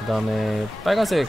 그 다음에 빨간색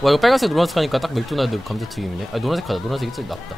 와 이거 빨간색 노란색 하니까 딱 맥도날드 감자튀김이네. 아 노란색 하자. 노란색이 제일 낫다.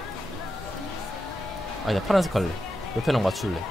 아니 나 파란색 할래. 옆에랑 맞출래.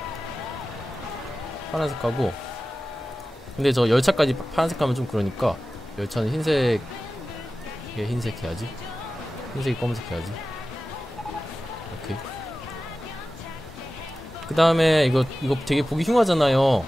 파란색 하고. 근데 저 열차까지 파- 파란색 하면 좀 그러니까 열차는 흰색 얘 흰색 해야지. 흰색이 검은색 해야지. 오케이. 그 다음에 이거 이거 되게 보기 흉하잖아요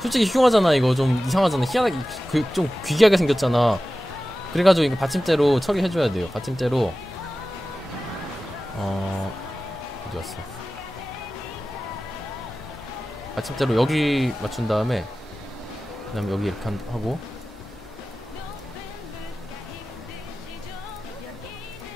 솔직히 흉하잖아. 이거 좀 이상하잖아. 희한하게 그, 좀 귀기하게 생겼잖아. 그래가지고 이거 받침대로 처리해줘야 돼요. 받침대로. 어 어디 갔어? 받침대로 여기 맞춘 다음에 그 다음에 여기 이렇게 한- 하고.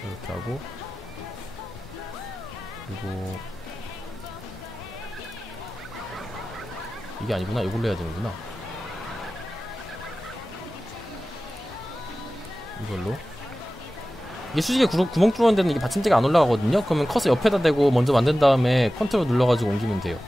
이렇게 하고. 그리고 이게 아니구나. 이걸로 해야 되는구나. 이걸로. 이게 수직에 구멍, 구멍 뚫는 데는 이게 받침대가 안 올라가거든요? 그러면 컷을 옆에다 대고 먼저 만든 다음에 컨트롤 눌러가지고 옮기면 돼요.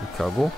이렇게 하고.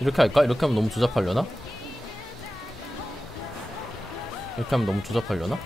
이렇게 할까? 이렇게 하면 너무 조잡하려나? 이렇게 하면 너무 조잡하려나?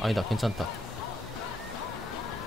아니다 괜찮다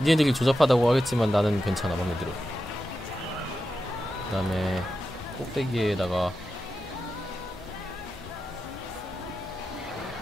니네들이 조잡하다고 하겠지만 나는 괜찮아 맘에 들어. 그 다음에 꼭대기에다가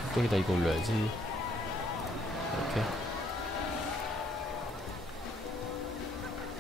꼭대기다 이거 올려야지. 이렇게.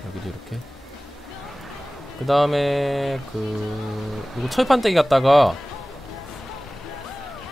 여기도 이렇게. 그 다음에 그 이거 철판대기 갖다가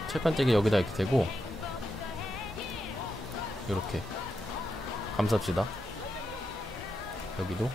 철판대기 여기다 이렇게 대고. 이렇게 감쌉시다. 여기도.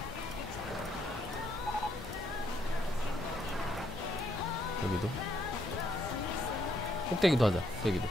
여기도. 꼭대기도 하자 꼭대기도.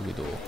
여기도.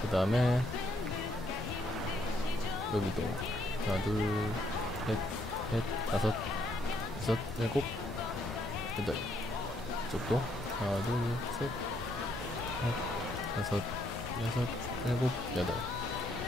그 다음에 여기도. 하나 둘셋넷 다섯 여섯 일곱 여덟. 이쪽도. 하나 둘셋. 넷, 다섯, 여섯, 일곱, 여덟.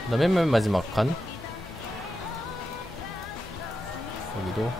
그 다음에 맨 마지막 칸. 여기도.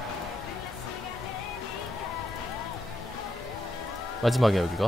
마지막에 여기가.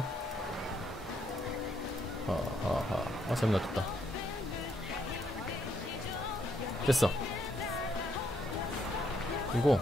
아, 아, 아, 아, 잘못 놔뒀다. 됐어. 그리고,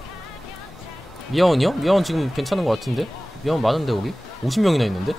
미아원이요? 미아원 지금 괜찮은 것 같은데? 미아원 많은데, 여기? 50명이나 있는데?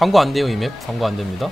광고 안 돼요 이 맵 광고 안 됩니다.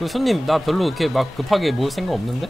그 손님 나 별로 이렇게 막 급하게 모을 생각 없는데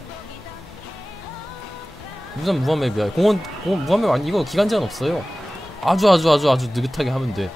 무슨 무한맵이야 공원 공원 무한맵 아니 이거 기간 제한 없어요. 아주 아주 아주 아주 느긋하게 하면 돼.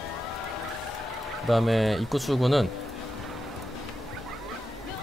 그 다음에 입구 출구는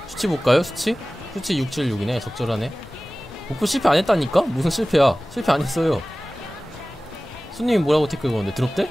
수치 볼까요 수치? 수치 676이네 적절하네. 목표 실패 안 했다니까? 무슨 실패야? 실패 안 했어요. 손님이 뭐라고 댓글 거는데 드롭대?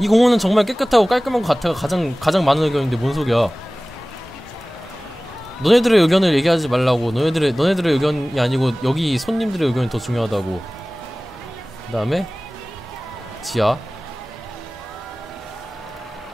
이 공원은 정말 깨끗하고 깔끔한 것 같아가 가장 가장 많은 의견인데 뭔 소리야? 너네들의 의견을 얘기하지 말라고. 너네들의 너네들의 의견이 아니고 여기 손님들의 의견이 더 중요하다고. 그 다음에 지하.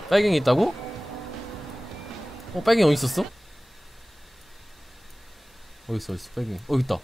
빨갱이 있다고? 어 빨갱이 어디 있었어? 어디 있어 어디 있어 빨갱이. 어 있다.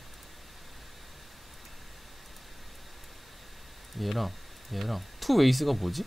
얘랑 얘랑 two ways가 뭐지?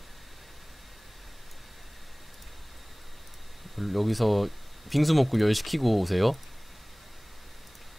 여기서 빙수 먹고 열 식히고 오세요.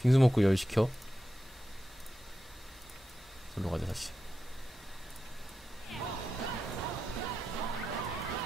빙수 먹고 열 시켜. 절로 가자 다시.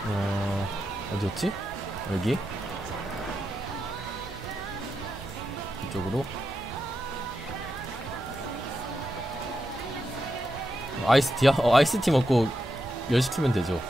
어 어디였지? 여기. 이쪽으로. 어, 아이스티야? 어 아이스티 먹고 열 시키면 되죠.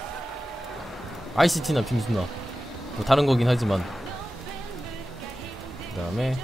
아이스티나 빙수나. 뭐 다른 거긴 하지만. 그 다음에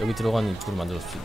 여기 들어가는 입구를 만들어줍시다.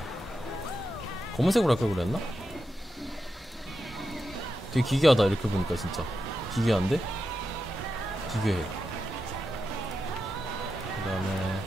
검은색으로 할걸 그랬나? 되게 기괴하다 이렇게 보니까 진짜. 기괴한데? 기괴해. 그 다음에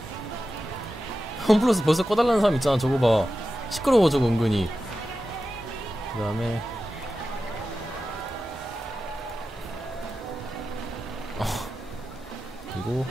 홈플러스 벌써 꺼달라는 사람 있잖아 저거 봐. 시끄러워 저거 은근히. 그 다음에 그리고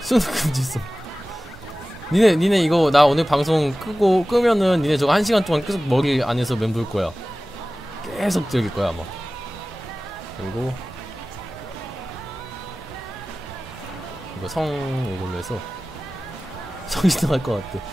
수능 금지송 니네 니네 이거 나 오늘 방송 끄고 끄면은 니네 저거 한 시간 동안 계속 머리 안에서 맴돌 거야. 계속 들릴 거야 아마. 그리고 이거 성 이걸로 해서 나갈 것 같아.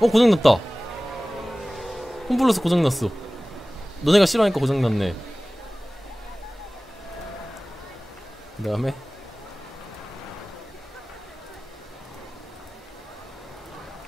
어 고장났다. 홈플러스 고장났어. 너네가 싫어하니까 고장났네 그 다음에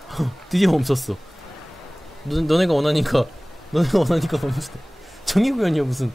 드디어 멈췄어. 너, 너네가 원하니까 너네가 원하니까 멈췄어 정의구현이야 무슨.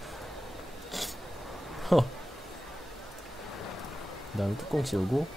그 다음에 뚜껑 치우고.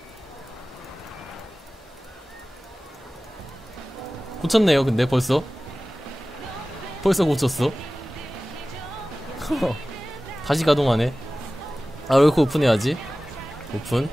고쳤네요 근데 벌써. 벌써 고쳤어. 다시 가동하네 아 이렇게 오픈해야지? 오픈?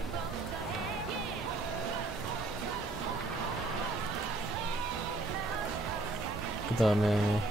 그 다음에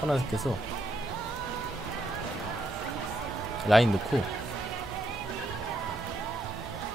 하나씩 해서 라인 넣고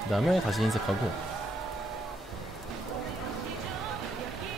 그 다음에 다시 인색하고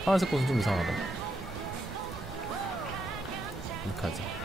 파란색 꽃은 좀 이상하다. 이렇게 하자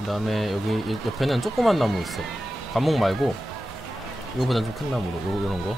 그 다음에 여기 옆에는 조그만 나무 있어 과목 말고 이거보단 좀 큰 나무로 요, 요런 거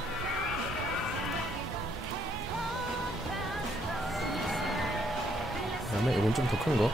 그 다음에 이건 좀 더 큰 거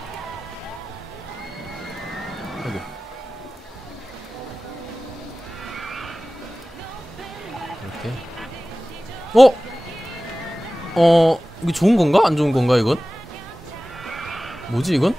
아이고 이렇게 어? 어 이게 좋은 건가? 안 좋은 건가 이건? 뭐지 이건?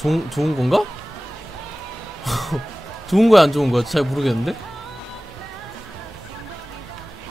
좋은, 좋은 건가? 좋은 거야 안 좋은 거야 잘 모르겠는데?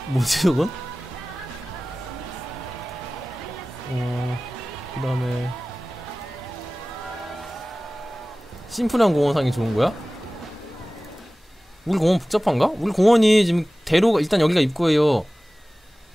뭐지 이건? 어... 그 다음에 심플한 공원상이 좋은 거야? 우리 공원 복잡한가? 우리 공원이 지금 대로가 일단 여기가 입구예요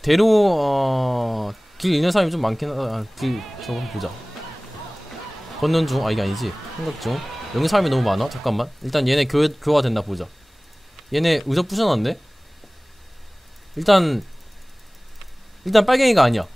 대로 어... 길 잃는 사람이 좀 많긴 하다 아, 길 저거 한번 보자 걷는 중, 아 이게 아니지. 생각 중. 여기 사람이 너무 많아? 잠깐만. 일단 얘네 교, 교화 됐나 보자. 얘네 의자 부셔놨네? 일단 일단 빨갱이가 아니야.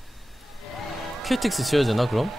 KTX 지어야 되나 그럼?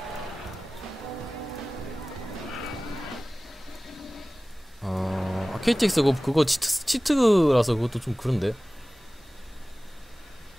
어... 아, KTX 그거, 그거 치트, 치트라서 그것도 좀 그런데.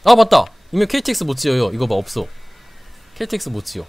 아 맞다! 이미 KTX 못 지어요. 이거 봐 없어. KTX 못 지어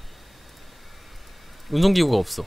운송기구가 없어.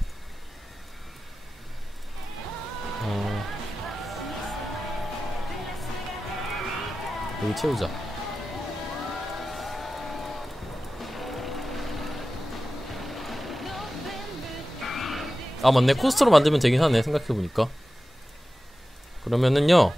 어... 여기 채우자. 아 맞네. 코스터로 만들면 되긴 하네 생각해보니까. 그러면은요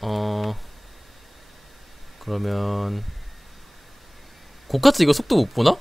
어... 그러면 고카츠 이거 속도 못 보나?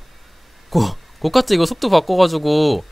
고 고카츠 이거 속도 바꿔가지고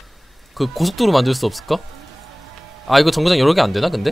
그 고속도로 만들 수 없을까? 아 이거 정거장 여러 개 안 되나 근데?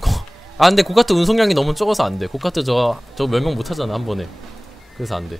고, 아 근데 고카트 운송량이 너무 적어서 안 돼. 고카트 저 저 몇 명 못 하잖아 한 번에. 그래서 안 돼.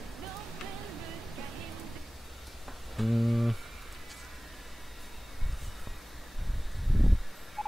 음.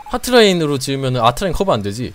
heartline으로 지으면은 heartline 커버 안 되지.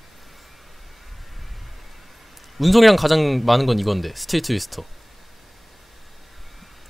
운송량 가장 많은 건 이건데 steel twister.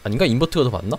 아닌가? 인버트가 더 많나?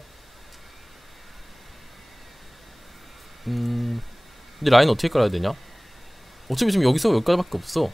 음... 근데 라인 어떻게 깔아야 되냐? 어차피 지금 여기서 여기까지밖에 없어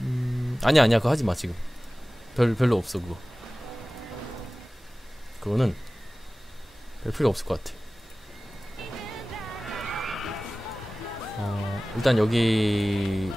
음... 아니야 아니야 그거 하지마 지금 별, 별로 없어 그거 그거는 별 필요 없을 것 같아 어... 일단 여기를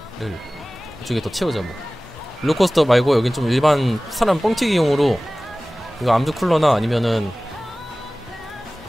이쪽에 더 채우자 뭐 롤코스터 말고 여긴 좀 일반 사람 뻥튀기용으로 이거 암드 쿨러나 아니면은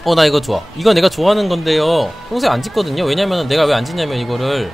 어 나 이거 좋아. 이거 내가 좋아하는 건데요. 평소에 안 찍거든요. 왜냐면은 내가 왜안 찍냐면 이거를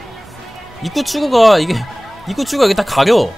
입구 출구가 이게 입구 출구가 이게 다 가려.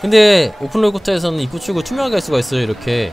근데 오픈롤코터에서는 입구 출구 투명하게 할 수가 있어요 이렇게.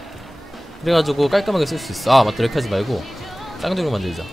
그래가지고 깔끔하게 쓸 수 있어. 아 맞다. 이렇게 하지 말고 쌍둥이로 만들자.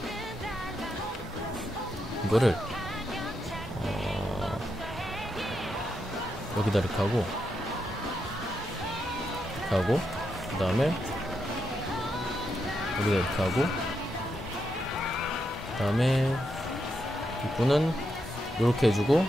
이거를 여기다 이렇게 하고 이렇게 하고 그 다음에 여기다 이렇게 하고 그 다음에 입구는 이렇게 해주고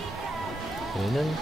얘는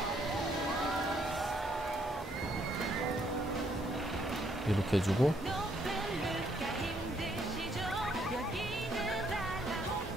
이렇게 해주고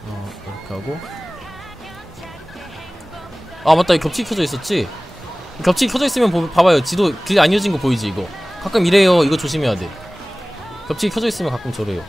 어 이렇게 하고. 아 맞다. 이 겹치기 켜져 있었지 겹치기 켜져 있으면 보, 봐봐요. 지도 길 안 이어진 거 보이지 이거? 가끔 이래요. 이거 조심해야 돼. 겹치기 켜져 있으면 가끔 저래요.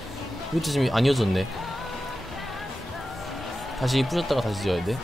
이것도 지금 안 이어졌네. 다시 뿌렸다가 다시 지어야 돼.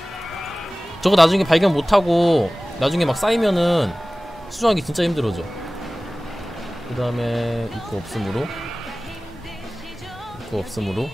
저거 나중에 발견 못하고 나중에 막 쌓이면은 수정하기 진짜 힘들어져. 그 다음에 입구 없음으로. 입구 없음으로.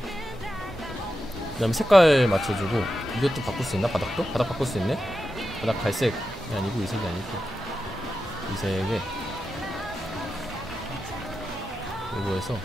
그 다음에 색깔 맞춰주고. 이것도 바꿀 수 있나? 바닥도? 바닥 바꿀 수 있네? 바닥 갈색이 아니고 이 색이 아니고 이 색에 요거 해서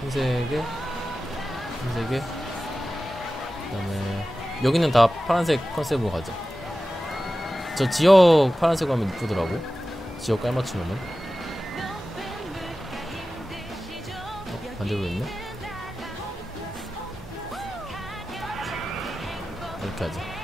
흰색에 흰색에 그 다음에 여기는 다 파란색 컨셉으로 가자 저 지역 파란색 하면 이쁘더라고 지역 깔맞추면은 어, 반대로 했네 이렇게 하자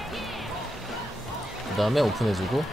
그 다음에 오픈해주고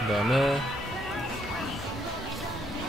그 다음에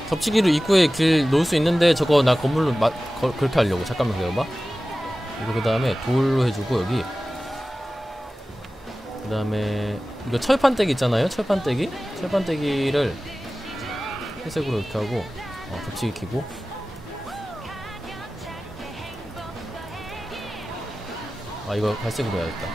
겹치기로 입구에 길 놓을 수 있는데 저거 나 건물로 마, 거, 그렇게 하려고. 잠깐만 기다려봐. 이거 그 다음에 돌로 해주고 여기. 그 다음에 이거 철판떼기 있잖아요? 철판떼기? 철판떼기를 회색으로 이렇게 하고 어, 겹치기 키고 아 이거 갈색으로 해야겠다.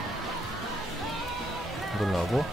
이걸로 하고.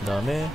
그 다음에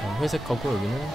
다음 회색하고 여기는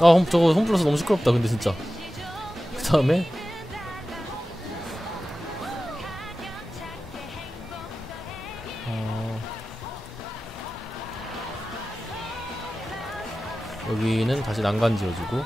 아 홈, 저거 홈플러스 너무 시끄럽다 근데 진짜. 그 다음에 여기는 다시 난간 지어주고.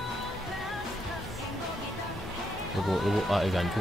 요거 요거 아 여기 아니고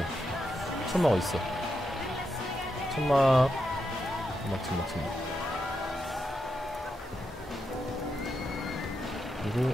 천막 어딨어? 천막. 천막 천막 천막. 그리고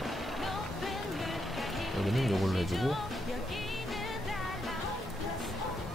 여기는 요걸로 해주고.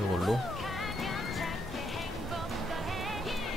요걸로.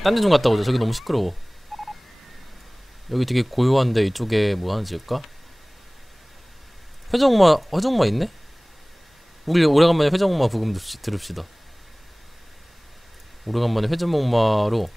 딴 데 좀 갔다 오자. 저기 너무 시끄러워. 여기 되게 고요한데 이쪽에 뭐 하나 지을까? 회전목마 회전목마 있네? 우리 오래간만에 회전목마 부금 들읍시다. 오래간만에 회전목마로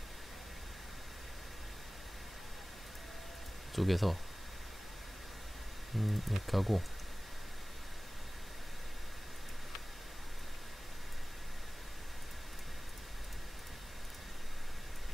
쪽에서 음 이렇게 하고.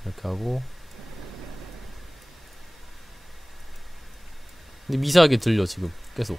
이렇게 하고. 근데 미세하게 들려 지금. 계속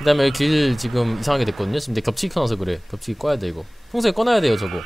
그 다음에 길 지금 이상하게 됐거든요. 지금 내 겹치기 켜놔서 그래. 겹치기 꺼야 돼 이거. 평소에 꺼놔야 돼요 저거.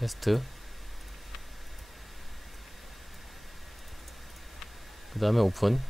테스트. 그 다음에 오픈.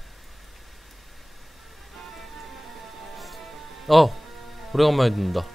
어 오래간만에 듣는다.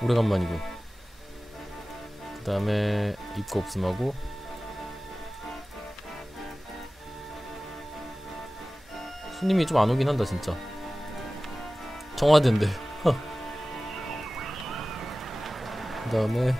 오래간만이군 그 다음에 입구 없음하고 손님이 좀 안 오긴 한다 진짜. 정화된대 그 다음에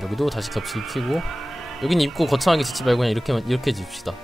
여기도 다시 겹치기 키고 여긴 입구 거창하게 짓지 말고 그냥 이렇게만 이렇게 집시다.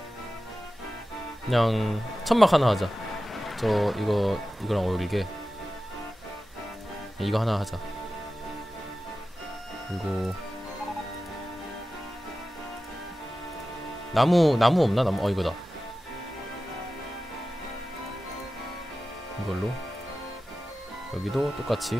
그냥 천막 하나 하자. 저 이거 이거랑 어울리게. 이거 하나 하자. 그리고 나무 나무 없나? 나무 어 이거다 이걸로. 여기도 똑같이.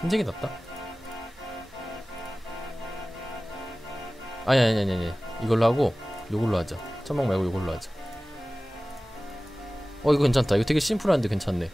흰색이 낫다. 아니 아니 아니 아니. 이걸로 하고 요걸로 하자. 천막 말고 요걸로 하자. 어 이거 괜찮다. 이거 되게 심플한데 괜찮네.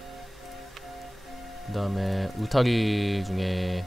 그 다음에 울타리 중에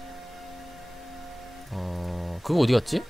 어 그거 어디 갔지?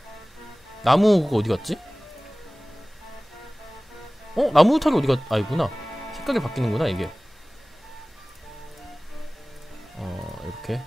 나무 그거 어디 갔지? 어? 나무 털이 어디 갔? 아니구나. 색깔이 바뀌는구나 이게. 어 이렇게.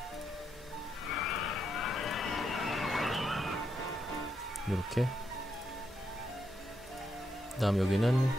이렇게. 그 다음 여기는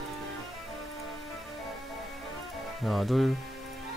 하나 둘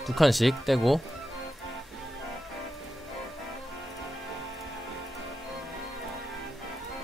두 칸씩 떼고.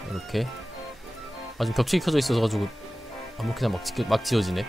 이렇게. 아 지금 겹치기 켜져 있어서 가지고 아무렇게나 막, 지, 막 지어지네.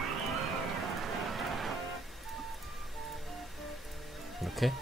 이렇게.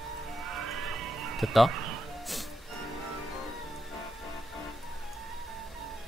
됐다.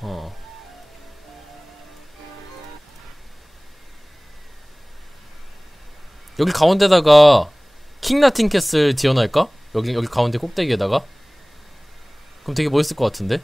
어. 여기 가운데다가 킹나틴 캐슬 지어놓을까? 여기 여기 가운데 꼭대기에다가? 그럼 되게 멋있을 것 같은데?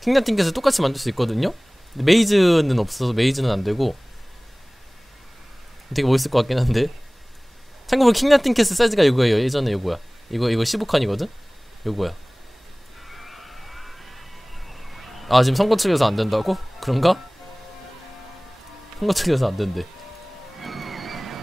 킹나틴 캐슬 똑같이 만들 수 있거든요? maze는 없어서 maze는 안 되고 되게 멋있을 것 같긴 한데. 참고로 킹나틴 캐슬 사이즈가 이거예요. 예전에 이거야. 이거 이거 15칸이거든? 이거야. 아 지금 선거 측에서 안 된다고? 그런가? 선거 측에서 안 된대.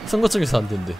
선거 측에서 안 된대.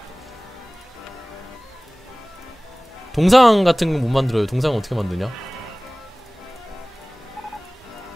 동상 같은 거 못 만들어요. 동상 어떻게 만드냐?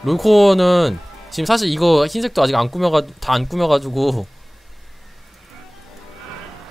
롤코어는 지금 사실 이거 흰색도 아직 안 꾸며가 다 안 꾸며가지고.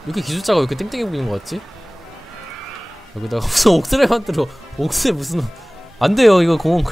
이렇게 기술자가 왜 이렇게 땡땡해 보이는 것 같지? 여기다가 무슨 옥스를 만들어. 옥스에 무슨 안 돼요 이거 공원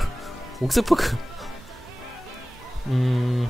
옥스퍼크. 음.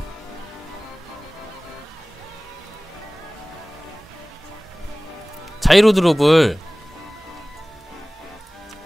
자이로 드롭을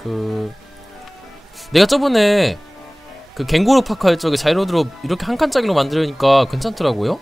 그 내가 저번에 그 갱고로 파크 할 적에 자이로 드롭 이렇게 한 칸짜리로 만들으니까 괜찮더라고요.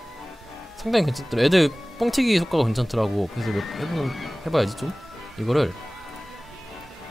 상당히 괜찮더라. 애들 뻥튀기 효과가 괜찮더라고. 그래서 몇, 해보는 해봐야지 좀. 이거를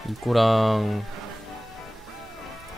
입고랑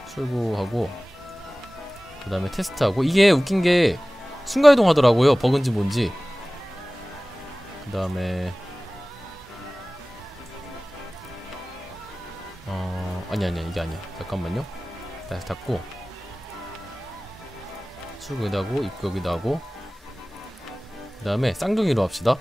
출고하고 그 다음에 테스트하고 이게 웃긴 게 순간이동 하더라고요. 버그인지 뭔지. 그 다음에 어 아니 아니야 이게 아니야 잠깐만요 다시 닫고 출구 여기다 하고 입구 여기다 하고 그 다음에 쌍둥이로 합시다.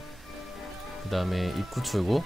그 다음에 입구 출구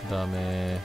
그 다음에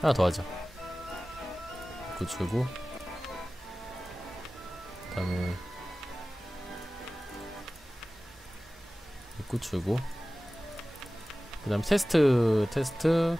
하나 더 하자. 입구 출구 그 다음에 입구 출구 그 다음 테스트 테스트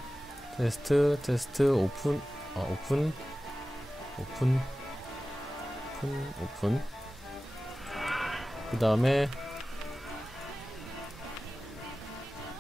테스트 테스트 오픈 아 오픈 오픈 오픈 오픈. 그 다음에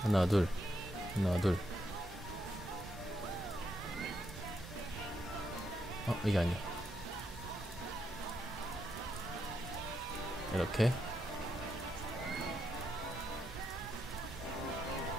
하나 둘. 하나 둘. 어, 이게 아니야. 이렇게.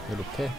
이렇게.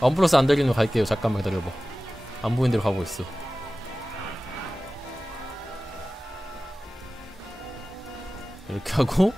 언플러스 안 들리는 거 갈게요. 잠깐만 기다려봐. 안 보이는 대로 가고 있어 이렇게 하고.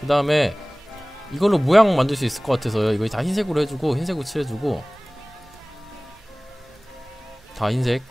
그 다음에 이걸로 모양 만들 수 있을 것 같아서요. 이거 다 흰색으로 해주고 흰색으로 칠해주고. 다 흰색.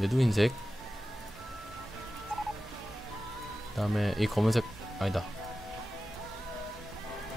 얘도 흰색. 그 다음에 이 검은색 아니다.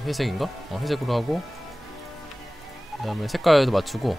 회색인가? 어 회색으로 하고. 그 다음에 색깔도 맞추고.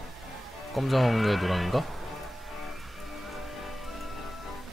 검정에 노랑인가?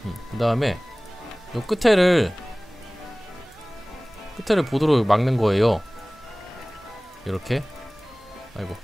음, 그 다음에 요 끝에를 끝에를 보도록 막는 거예요. 이렇게. 아이고.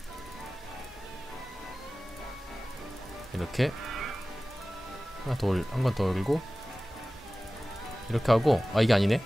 이렇게. 하나 더한 번더 올리고. 이렇게 하고. 아 이게 아니네.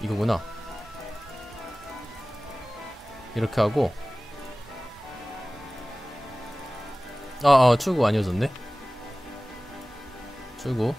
이거구나. 이렇게 하고. 아, 아 출구 아니어졌네 출구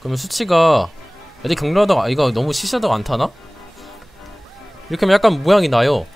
그러면 수치가 애들 경로하다가 아, 이거 너무 시시하다가 안 타나? 이렇게 하면 약간 모양이 나요.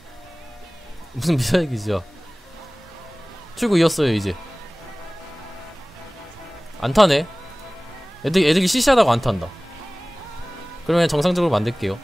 무슨 미사일기지야 출구 이었어요 이제. 안 타네. 애들, 애들이 시시하다가 안 탄다. 그러면 정상적으로 만들게요.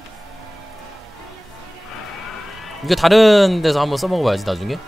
이거 다른 데서 한번 써먹어봐야지 나중에.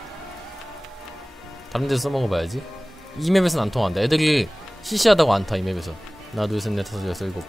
다른 데서 써먹어봐야지 이 맵에서는 안 통한다. 애들이 시시하다고 안타 이 맵에서. 하나 둘셋넷 다섯 여섯 일곱.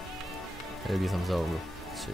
여기 3 4 5 6 7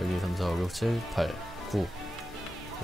여기 3 4 5 6 7 8 9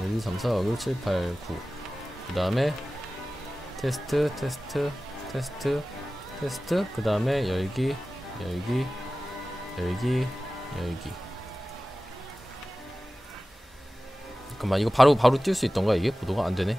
여기 3 4 5 6 7 8 9그 다음에 테스트 테스트 테스트 테스트. 그 다음에 열기 열기 열기 열기. 잠깐만 이거 바로 바로 뛸 수 있던가 이게? 보도가 안 되네.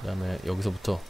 그 다음에 여기서부터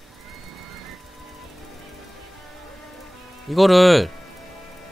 이거를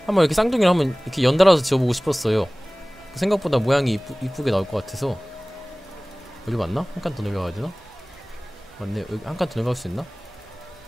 한번 이렇게 쌍둥이를 한번 이렇게 연달아서 지어보고 싶었어요. 생각보다 모양이 이쁘, 이쁘게 나올 것 같아서 여기 맞나? 한 칸더 내려가야 되나? 맞네 여기 한 칸더 내려갈 수 있나?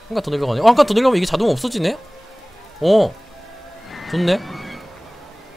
한 칸더 내려가네. 어, 한 칸더 내려가면 이게 자동 없어지네? 어, 좋네.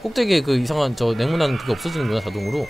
꼭대기에 그 이상한 저 네모난 그게 없어지는구나 자동으로.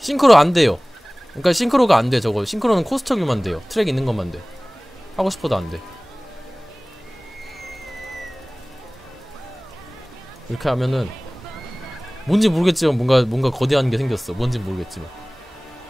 싱크로 안 돼요. 그러니까 싱크로가 안 돼 저거. 싱크로는 코스터 류만 돼요. 트랙 있는 것만 돼. 하고 싶어도 안 돼. 이렇게 하면은 뭔지 모르겠지만 뭔가 뭔가 거대한 게 생겼어. 뭔지 모르겠지만.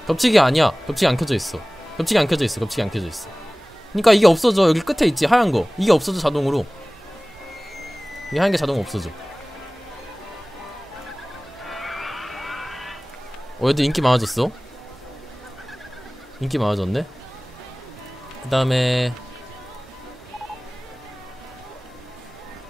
겹치기 아니야. 겹치기 안 켜져 있어. 겹치기 안 켜져 있어. 겹치기 안 켜져 있어. 그러니까 이게 없어져. 여기 끝에 있지 하얀 거. 이게 없어져 자동으로. 이 하얀 게 자동 없어져. 어, 얘도 인기 많아졌어. 인기 많아졌네. 그 다음에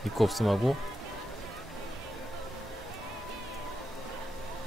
입구 없음하고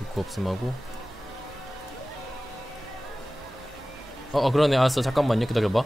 입구 없음하고. 어, 어 그러네. 알았어. 잠깐만요. 기다려봐.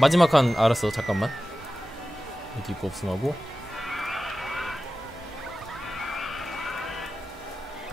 마지막 칸 알았어. 잠깐만. 여기 입구 없음하고.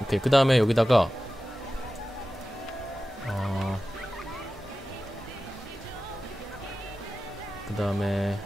오케이. 그 다음에 여기다가 다음에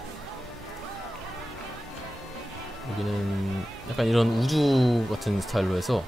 여기는 약간 이런 우주 같은 스타일로 해서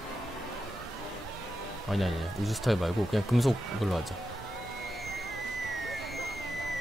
아니 아니 우주 스타일 말고 그냥 금속 이걸로 하자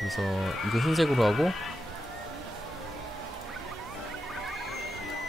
그래서 이거 흰색으로 하고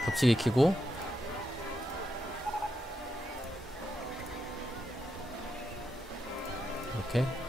겹치기 키고 이렇게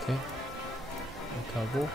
이렇게. 이렇게 하고.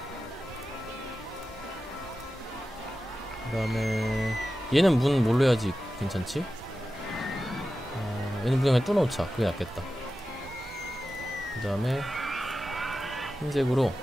그 다음에 얘는 문 뭘로 해야지 괜찮지? 어, 얘는 그냥 뚫어놓자. 그게 낫겠다. 그 다음에 흰색으로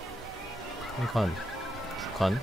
한 칸, 두 칸.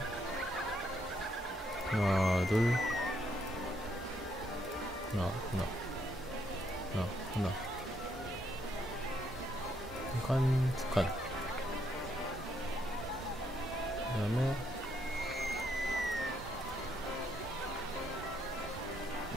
하나, 둘. 하나, 하나. 하나, 하나. 한 칸, 두 칸. 그 다음에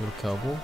이렇게 하고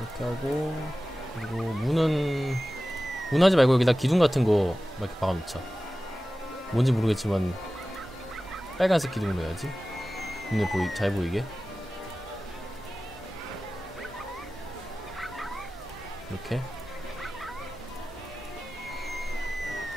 이렇게 하고 그리고 문은 문 하지 말고 여기다 기둥 같은 거 막 이렇게 박아놓자. 뭔지 모르겠지만 빨간색 기둥으로 해야지. 눈에 보이 잘 보이게. 이렇게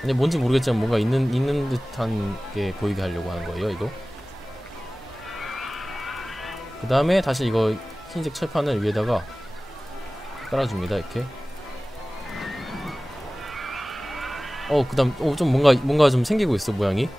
근데 뭔지 모르겠지만 뭔가 있는 있는 듯한 게 보이게 하려고 하는 거예요 이거? 그 다음에 다시 이거 흰색 철판을 위에다가 깔아줍니다 이렇게. 어 그 다음 어 좀 뭔가 뭔가 좀 생기고 있어 모양이.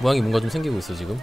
모양이 뭔가 좀 생기고 있어 지금.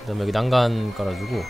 그 다음에 여기 난간 깔아주고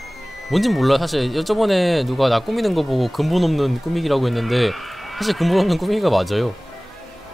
뭔진 몰라. 사실 저번에 누가 나 꾸미는 거 보고 근본 없는 꾸미기라고 했는데 사실 근본 없는 꾸미기가 맞아요.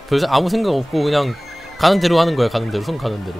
별 아무 생각 없고 그냥 가는 대로 하는 거야. 가는 대로 손 가는 대로.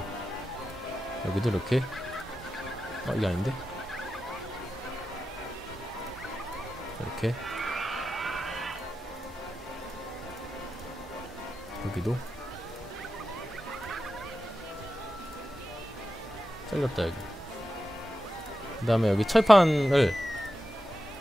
여기도 이렇게. 아 이게 아닌데? 이렇게. 여기도. 잘렸다 여기 그 다음에 여기 철판을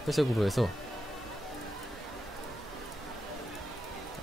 회색으로 해서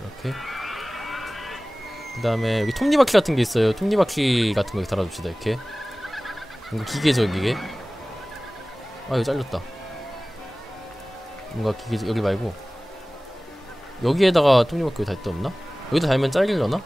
이렇게. 그 다음에 여기 톱니바퀴 같은 게 있어요. 톱니바퀴 같은 거 달아줍시다 이렇게. 뭔가 기계적 이게. 아 이거 잘렸다. 뭔가 기계적 여기 말고. 여기에다가 톱니바퀴 달데 없나? 여기다 달면 잘릴려나?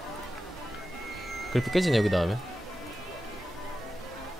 그래픽 깨지네 여기다 하면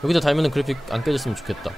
여기다 달면은 그래픽 안 깨졌으면 좋겠다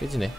깨지네.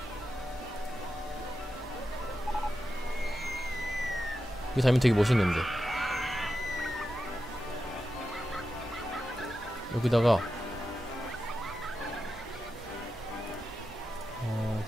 여기 달면 되게 멋있는데. 여기다가 어...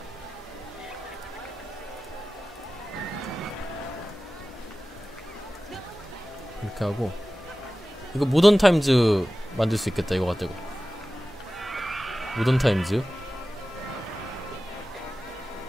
이렇게 하고 이거 모던 타임즈 만들 수 있겠다 이거 갖다가 모던 타임즈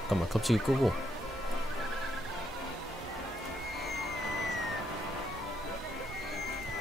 잠깐만 겹치기 끄고.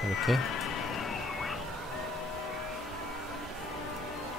이렇게.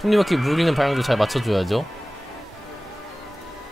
톱니바퀴 물리는 방향도 잘 맞춰줘야죠.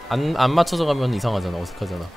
안, 안 맞춰져 가면 이상하잖아. 어색하잖아.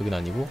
여긴 아니고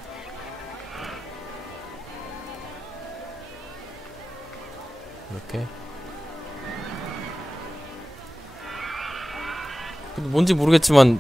뭔지 모르겠지만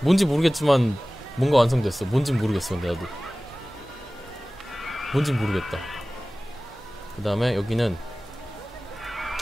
뭔지 모르겠지만 뭔가 완성됐어. 뭔지 모르겠어 나도. 뭔지 모르겠다. 그 다음에 여기는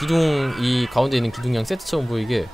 기둥 이 가운데 있는 기둥이랑 세트처럼 보이게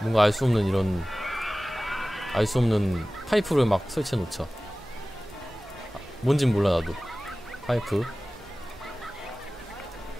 뭔가 알 수 없는 이런 알 수 없는 파이프를 막 설치해 놓자. 뭔진 몰라 나도. 파이프.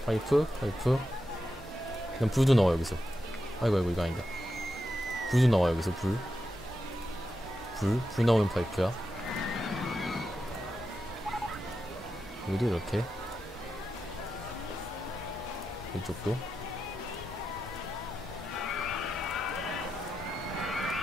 파이프 파이프. 그냥 불도 나와 여기서. 아이고 아이고 이거 아니다 불도 나와 여기서 불. 불, 불 나오는 파이프야? 여기도 이렇게? 이쪽도?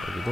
여기도?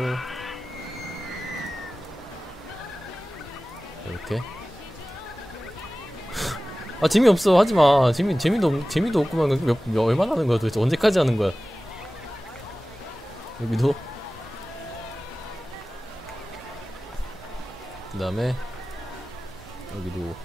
이렇게? 아 재미없어. 하지마. 재미 재미도 없, 재미도 없구만. 그 몇, 몇 얼마나 하는 거야 도대체? 언제까지 하는 거야 여기도. 그 다음에 여기도.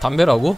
담배라고?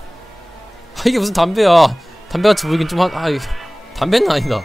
아 이게 무슨 담배야. 담배같이 보이긴 좀 한.. 아 이게 담배는 아니다.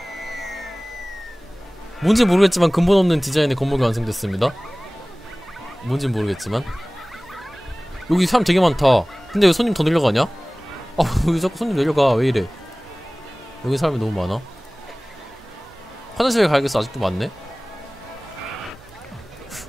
뭔지 모르겠지만 근본 없는 디자인의 건물이 완성됐습니다. 뭔진 모르겠지만. 여기 사람 되게 많다. 근데 왜 손님 더 내려가냐? 아 왜 자꾸 손님 내려가. 왜 이래? 여기 사람이 너무 많아 화장실에 가야겠어 아직도 많네?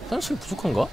화장실 부족한가?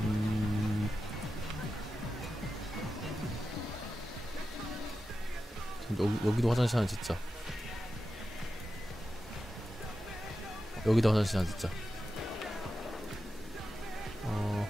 음... 여기, 여기도 화장실 하나 진짜 여기다 화장실 하나 진짜 어...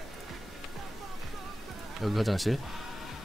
여기 화장실.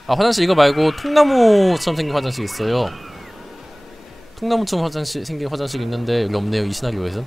아 화장실 이거 말고 통나무처럼 생긴 화장실 있어요 통나무처럼 화장실 생긴 화장실 있는데 여기 없네요 이 시나리오에선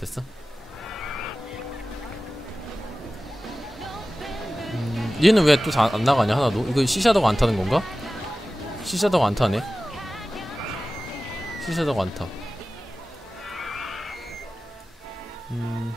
됐어? 음, 얘는 왜 또 안 나가냐 하나도? 이거 시샤도가 안 타는 건가? 시샤도가 안 타네 시샤도가 안 타. 음.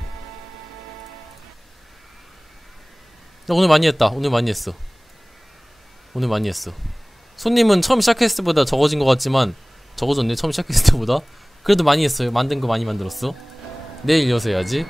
나 오늘 많이 했다. 오늘 많이 했어. 오늘 많이 했어. 손님은 처음 시작했을 때보다 적어진 것 같지만 적어졌네 처음 시작했을 때보다. 그래도 많이 했어요. 만든 거 많이 만들었어. 내일 이어서 해야지.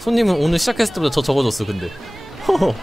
손님은 오늘 시작했을 때보다 더 적어졌어 근데.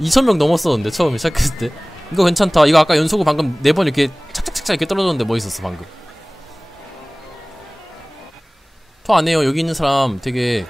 2천명 넘었었는데 처음에 시작했을 때. 이거 괜찮다. 이거 아까 연속으로 방금 네 번 이렇게 착착착착 이렇게 떨어졌는데 멋있었어 방금? 토 안해요. 여기 있는 사람 되게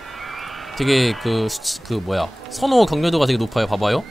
되게 그, 수치, 그 뭐야. 선호 경려도가 되게 높아요. 봐봐요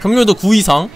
경려도 9 이상.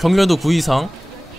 경려도 9 이상.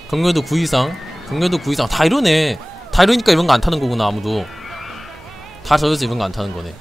경려도 9 이상. 경려도 9 이상. 다 이러네. 다 이러니까 이런 거 안 타는 거구나 아무도. 다 저여서 이런 거 안 타는 거네.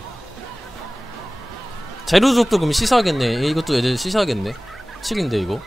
재료족도 그럼 시사하겠네. 이것도 애들 시사하겠네. 7인데 이거?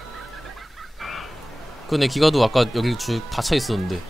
그네 기가도 아까 여기 줄 다 차 있었는데.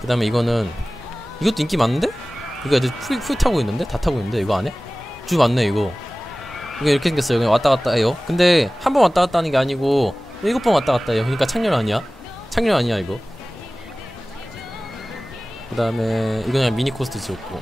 그 다음에 이거는 이것도 인기 많은데? 이거 애들 풀, 풀 타고 있는데? 다 타고 있는데? 이거 안에? 줄 많네 이거 이거 이렇게 생겼어요. 그냥 왔다 갔다 해요. 근데 한 번 왔다 갔다 하는 게 아니고 일곱 번 왔다 갔다 해요. 그러니까 창렬 아니야? 창렬 아니야 이거? 그 다음에 이거 그냥 미니 코스터 지었고.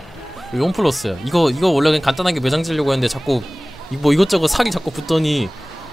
이거 용 플러스야. 이거 이거 원래 그냥 간단하게 매장 지려고 했는데 자꾸 이- 뭐 이것저것 살이 자꾸 붙더니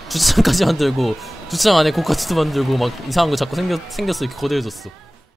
주차장까지 만들고 주차장 안에 고카트도 만들고 막 이상한 거 자꾸 생겨, 생겼어. 이렇게 거대해졌어